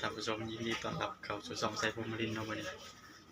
ท่านผู้ชมยินดีต้อนรับเข้าสู่ช่องไซพมรินทร์เนาะวันนี้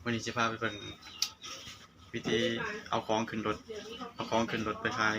วันนี้จะพาไปเบิ่งวิธีเอาของขึ้นรถเอาของขึ้นรถไปขาย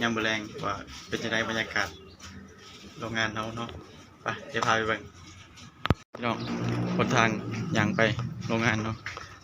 ยามมื้อแรงว่าเป็นจังไดบรรยากาศโรงงานเฮาเนาะไปเดี๋ยวพาไปเบิ่งพี่น้องบนทางย่างไปโรงงานเนาะ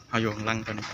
เฮาอยู่ข้างหล่างตอนนี้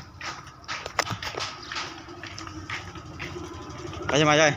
ไปจะมาจ้อย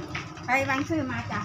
ไปวางซื้อมาจ้ะ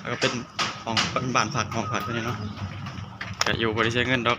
แล้วก็เป็น ของเป็นบ้านผักของผักตัวนี้เนาะแต่อยู่บริษัทเงินดอก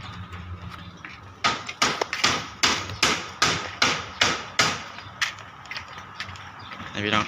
นี่พี่น้อง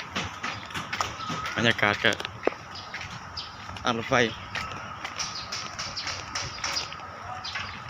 บรรยากาศก็อ่ารถไฟ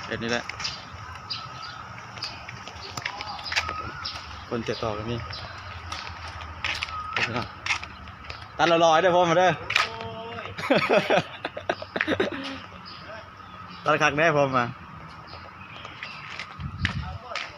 เป็นนี่แหละ คนเจ็บต่อกันนี่ตัดละร้อยเด้พอมาเด้อ ตัดคักแน่พอมา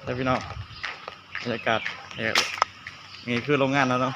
แล้วพี่น้องบรรยากาศนี่คือโรงงานแล้วเนาะ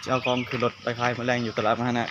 เจะเอากองคือรถไปขายแมลงอยู่ตลาดมหานะ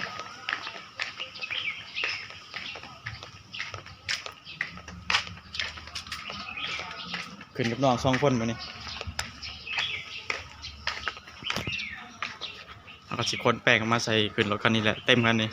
ขึ้นกับน้องสองคนมานี่ เอาสิคนแป้งมาใส่ขึ้นรถคันนี้แหละเต็มคันนี้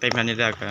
เต็มคันนี้แล้วก็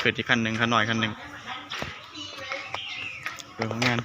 ขึ้นอีกคันหนึ่งคันหน่อยคันหนึ่งเปิดของงาน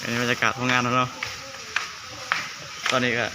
อันนี้บรรยากาศของงานแล้วเนาะตอนนี้ก็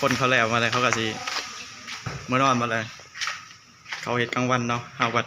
คนเขาแล้วมาเลยเขาก็สิเมื่อนอนมาเลย เขาเห็ดกลางวันเนาะเอาวัด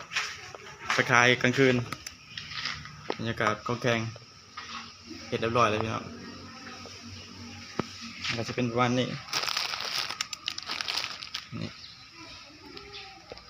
ไปขายกลางคืน บรรยากาศก็แกงเห็ดเรียบร้อยเลยพี่น้องมันก็จะเป็นประมาณนี้นี่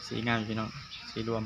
สีงามพี่น้องสีรวม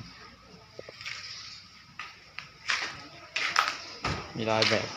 มีลายแบบ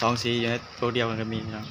สองสีอยู่ในตัวเดียวกันก็มีพี่น้อง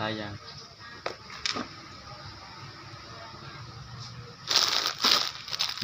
ลายอย่างอืม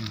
ไป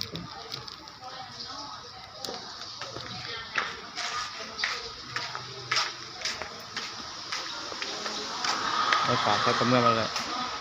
ป่าเขากำเมื่อมาเลย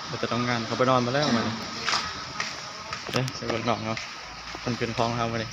เราจะต้องานเขาไปนอนมาแล้วมันเด้ใส่บนหนองเนาะมันเป็นคลองเขามาเลย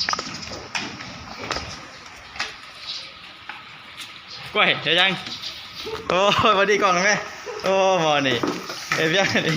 กล้วยเดี๋ยวยัง โอ้ยวัสดีก่อนนะแม่โอ้มอนี่เอ้ยพี่ยังนี่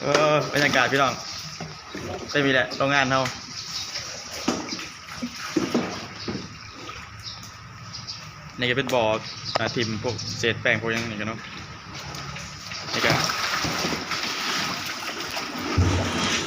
โอ้บรรยากาศพี่น้อง ไม่มีแหละโรงงานเรานี่ก็เป็นบ่ออ่าทิมพวกเศษแป้งพวกยังนี้กันเนาะนี่ก็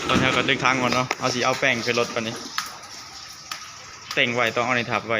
ตอนนี้ก็ดึงทางก่อนเนาะเอาสีเอาแป้งขึ้นรถก่อนนี้เต่งไว้ต้องเอาในถับไว้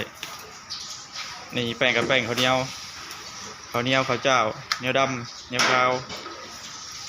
นี่แป้งกับแป้งเขาเนียวข้าเนียวข้าเจ้าเนียวดำเนียวขาว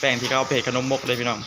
แป้งที่เขาเอาเพจขนมมกเลยพี่น้อง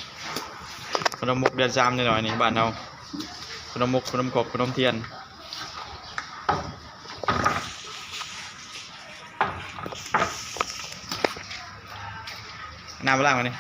นมมกเดือนจามหน่อยนี่บ้านเราขนมมกขนมกบขนมเทียนน้ำมาล่างมานี่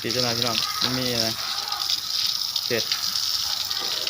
ตีเจ้าหน่อยพี่น้องมันมีอะไรเจ็ด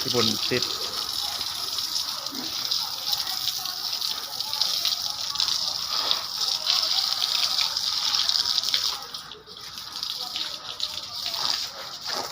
ญี่ปุ่นติด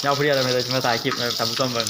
เงาเพื่อนอะไรไม่เลยจะมาถ่ายคลิปมาทำผู้มเบิ่ง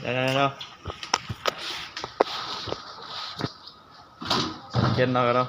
เดี๋ยวเดี๋ยวเดี๋ยวเก็นเรากันเนาะ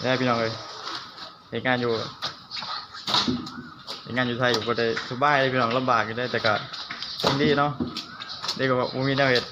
ได้พี่น้องเลยเหตุงานอยู่เหตุงานอยู่ไทยอยู่ก็ได้สบายเลยพี่น้องลำบากอยู่ได้แต่ก็ยินดีเนาะเด็กก็บอกมีแนวเหตุ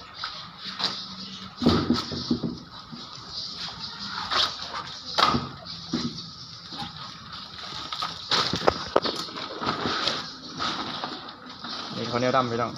นี่เขาวเหนียวดำพี่น้อง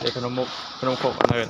เด็กขนมมุกขนมขบอันเดิน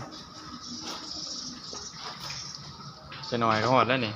จะหน่อยเขาหอดแล้วนี่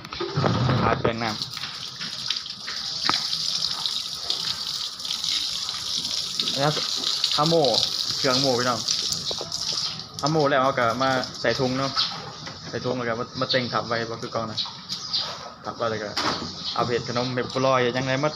พาแปลงน้ำอันนี้ข้าวโม่เครื่องโม่พี่น้องข้าวโม่แล้วเอากะมาใส่ถุงเนาะใส่ถุงแล้วก็มามาเต็งทับไว้บ่คือกองนะทับแล้วก็เอาเห็ดขนมเม็ดบัวลอยยังไงมัด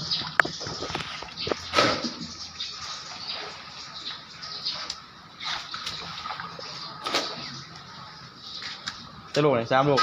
จะลูกไหนสามลูก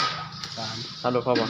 สามสามลูกพอบ่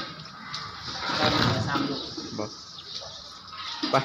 ได้เหลือสามลูกบ่ไป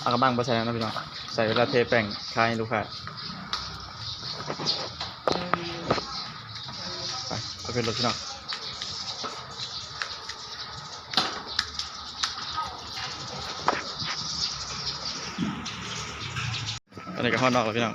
เอากระบังไปใส่แล้วนะพี่น้องใส่เวลาเทแป้งคายให้ลูกค้าไปเอาขึ้นรถพี่น้อง อนนี้ก็ฮอดนอกแล้วพี่น้อง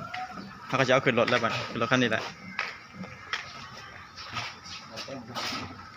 เขาก็จะเอาขึ้นรถแล้วบัดขึ้นรถคันนี้แหละ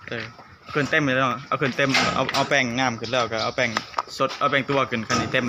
เออขึ้นเต็มเลยเนาะเอาขึ้นเต็มเอาเอาแป้งงามขึ้นแล้วก็เอาแป้งสดเอาแป้งตัวขึ้นคันนี้เต็ม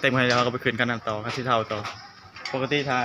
เต็มคันนี้แล้วเราก็ไปขึ้นคันนั้นต่อคันที่เท่าต่อปกติถ้า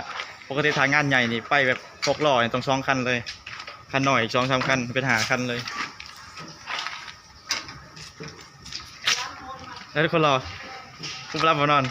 ปกติทางงานใหญ่นี่ไปแบบพกล้อนี่ยต้องสองคันเลยคันหน่อยอีกสองสามคันเป็นหาคันเลยแล้วทุกคนรอผู้รับมานอน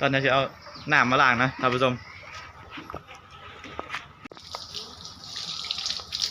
ตอนนี้จะเอาหนามมาล้างนะท่านผู้ชม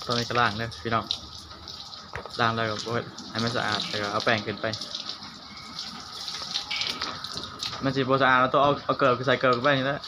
ตอนนี้ก็ล้างเลยพี่น้องล้างแล้วก็เฮ็ดให้มันสะอาดแล้วก็เอาแป้งขึ้นไป มันสิบ่สะอาดเราต้องเอาเอาเกลือใส่เกลือไปนี่แหละ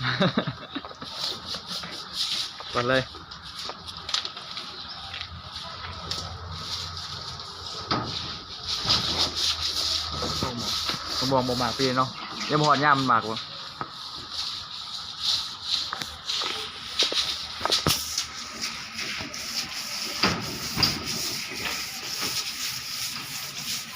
ก่อนเลย ผ มบองบ่มากพี่เนาะยังบ่ฮอดยามมันมากบ่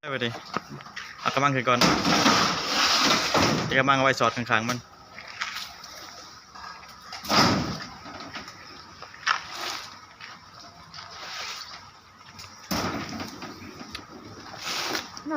ได้ไปดิเอากระมังขึ้นก่อนเอากระมังเอาไว้สอดข้างๆมัน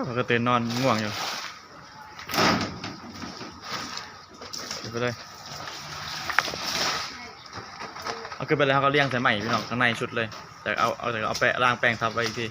น่าก็ตื่นนอนง่วงอยู่เก็บไปเลยเอาขึ้นไปเลยเขาก็เลี้ยงใส่ใหม่พี่น้องข้างในชุดเลยแต่เอาเอาแต่เอาแปะล้างแปรงทับไว้อีกที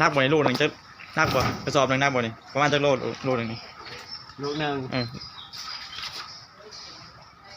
นักบ่ในลูกหนึ่งจะนักบ่กระสอบหนึ่งนักบ่นี่ประมาณจะโลดโลหนึ่งนี่ลูกหนึ่งเออ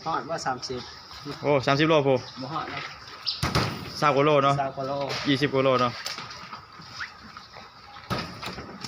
หอดว่าสามสิบโอ้สามสิบโลพูบ่หอดแล้วสามกว่าโลเนาะสามกว่าโลยี่สิบกว่าโลเนาะ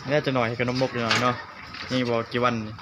น่าจะหน่อยให้ขนมมกหน่อยเนาะนี่บอกกี่วันนี่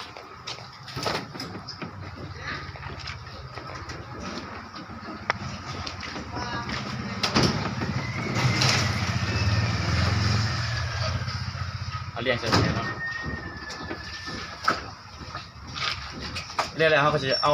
เอาเลี้ยงใส่เนี่ยเนาะเรียกอะไรเขาก็จะเอา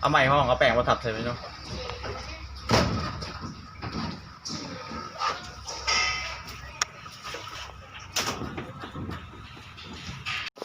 เอาไม้ห้องเอาแป้งมาทับใส่ไปเนาะ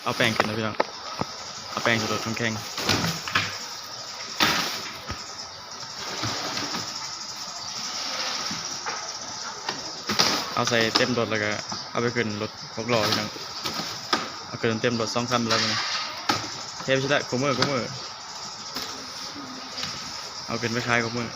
เอาแป้งขึ้นนะพี่น้องเอาแป้งสดๆแข็งเอาใส่เต็มรถแล้วก็เอาไปขึ้นรถหกล้อพี่น้องเอาขึ้นเต็มรถสองคันแล้วมันเทปชิละกูมือกูมือ เอาขึ้นไปขายกูมือ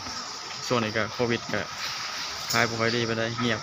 ส่วนนี้ก็โควิดก็ขายบ่ค่อยดีไปได้เงียบ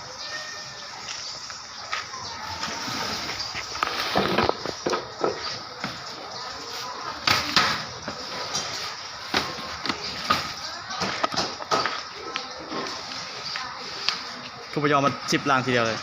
คุณพยอมมาชิบลางทีเดียวเลย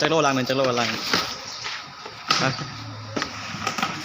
จักรโลลางหนึ่งจักรโลลางหนึ่งฮะ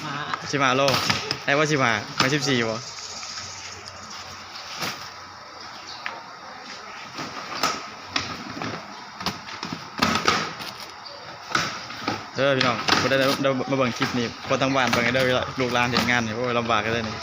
มาชิมาโลได้ว่าชิมาไม่ชิบสี่บ่เด้อพี่น้องบ่ได้ได้มาเบิ่งคลิปนี้คนทั้งบ้านเบิ่งให้เด้อลูกหลานเห็นงานนี่โอ้ยลำบากกันเลยนี่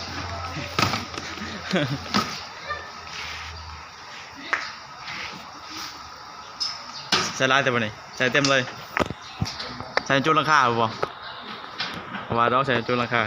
ใส่ลายแต่บนี้ใส่เต็มเลย ใส่จุดราคาบ่เพราว่าดอกใส่จุดราคา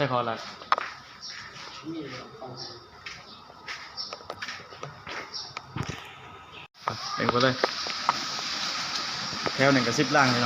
ได้ขอละนี่ของเองไปเลยแถวหนึ่งกับสิบล่างพี่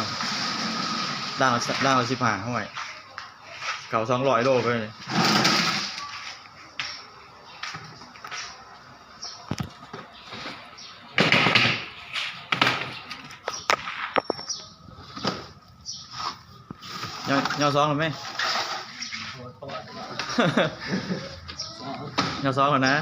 ยอดสองก่อนนะ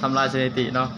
ทำลายสถิติเนาะ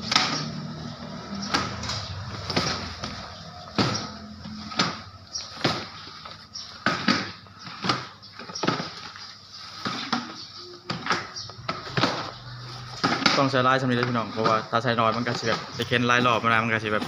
ต้องใช้ลายสำนีเลยพี่น้องเพราะว่าถ้าใช้น้อยมันก็สิแบบไปเค้นลายรอบมันนะมันก็สิแบบ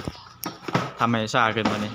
ทำให้ช้าเกินมานี่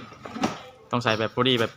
ต้องใส่แบบพอดีแบบ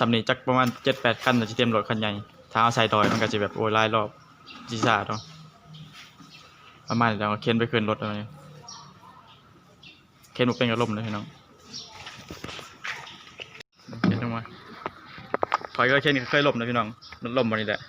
สำนีจักประมาณเจ็ดแปดคันจะเต็มรถคันใหญ่ถ้าเอาใส่ดอยมันก็จะแบบโอ้ยลายรอบจีซ่าเนาะประมาณนี้แล้วก็เค้นไปขึ้นรถอะไรเค้นบุกเป็นกระล่มเลยพี่น้องเค้นลงมาคอยก็เค้นเคยล่มนะพี่น้องล่มมานี่แหละ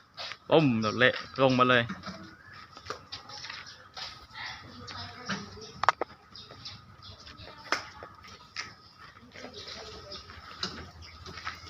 ปุ้มแบบเละลงมาเลย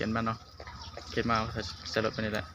ขียนมาเนาะเขียนมาเอาใส่รถไปนี่แหละ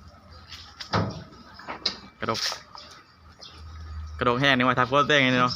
กระดกกระดกแห้งนี่ว่าทักโคตรเต้งนี่เนาะ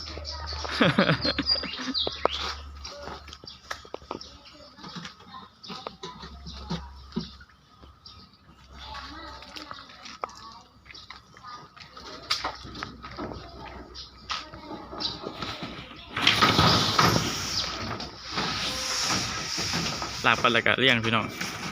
ลากไปแล้วก็เลี้ยงพี่น้อง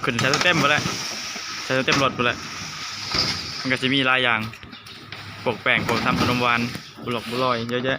ขึ้นใช้เต็มไปแล้วใช้เต็มรถไปแล้วมันก็จะมีหลายอย่างปกแป้งปกทำขนมหวานบุหลอกบุลอยเยอะแยะ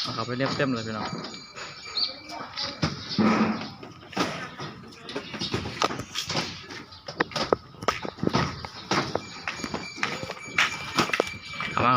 เอาเขาไปเรียบเต็มเลยพี่น้อง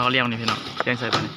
เขาว่าเขาเลี้ยงนี่พี่น้องเลี้ยงใส่ไปนี่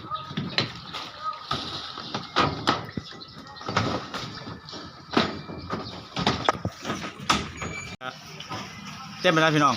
เต็มไปแล้วพี่น้อง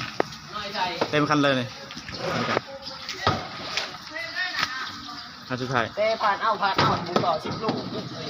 น้อยใจเต็มคันเลยนี่คันสุดท้ายเต้ผ่านเอาผ่านเอาหมูต่อสิบลูกปุ๊บเลย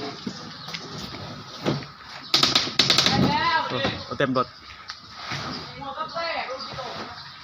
แล้วโอ้โอ้เต็มรถ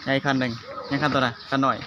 ใหญ่คันหนึ่งยังคันตัวไหนคันหน่อย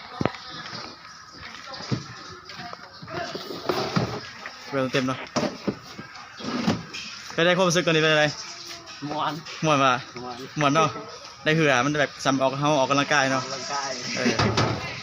เวลเต็มเนาะไปได้ความรู้สึกตัวนี้เป็นอะไรมวนม่วนป่ะมวนม่วนเนาะได้เหือมันแบบซ้ำออกเขาออกกำลังกายเนาะกำลังกายเออ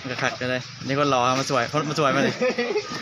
มันก็ขัดกันเลยนี่คนหล่อมาสวยคนมาสวยมาเลย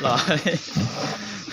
หล่อเลย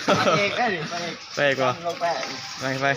ไปเอกได้ดิไปเอกไปอีกว่าลงแปะไปไป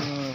อืม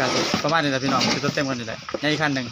การประมาณนี้แหละพี่น้องคือตัวเต็มกันนี่แหละในอีกคันหนึ่ง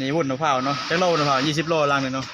นี่วุ่นมะพร้าวเนาะจักโลมะพร้าวยี่สิบโลลังหนึ่งเนาะ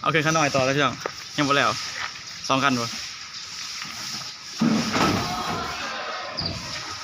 เอาขึ้นขั้นหน่อยต่อแล้วพี่น้องยังบ่แล้วสองคันบ่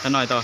ขั้นหน่อยต่อ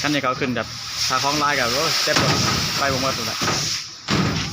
ขั้นนี้เขาขึ้นแบบถ้าคล้องลายกับรถเต็มรถไปวงวัดตัวไหน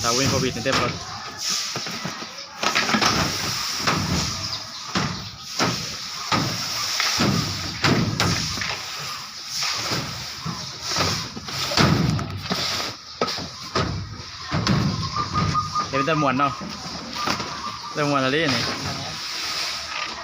ถ้าวิ่งโควิดเต็มรถ เป็นแต่มวนเนาะเรื่มวนอะไรนี่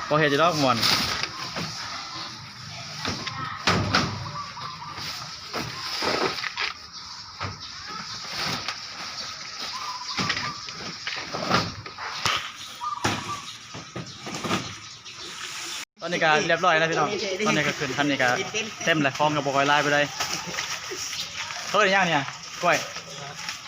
พอเห็นจะลอกมวนตอนนี้ก็เรียบร้อยแล้วพี่น้องตอนนี้ก็ขึ้นคันนี้ก็เต็มเลยพร้อมกับบอกไลายไปเลยเขาเป็นยังเนี่ยกล้วย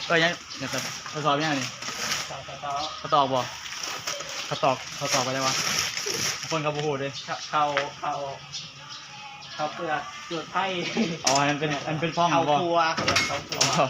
กล้วยยังเนี่ยทดสอบยังนี่ เขาตอกบ่เขาตอกเขาตอกไปได้วะคนเขาบูฮูเลยเขาเขาเขาเปลือกจุดไพ่อ๋ออันเป็นอันเป็นฟ้องเขาบ่ครัวเขาครัอ๋วอ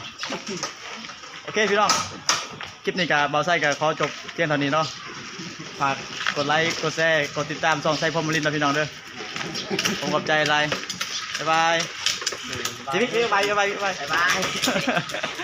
โอเคพี่น้องคลิปนี้กับเบาไส้กับขอจบเพียงเท่านี้เนาะฝากกดไลค์กดแชร์กดติดตามช่องไส้พรหมลินทร์นะพี่น้องเด้อผมขอบใจอะไรบ๊ายบายชีวิตบ๊ายบายบ๊ายบายบ๊ายบายบ๊ายบาย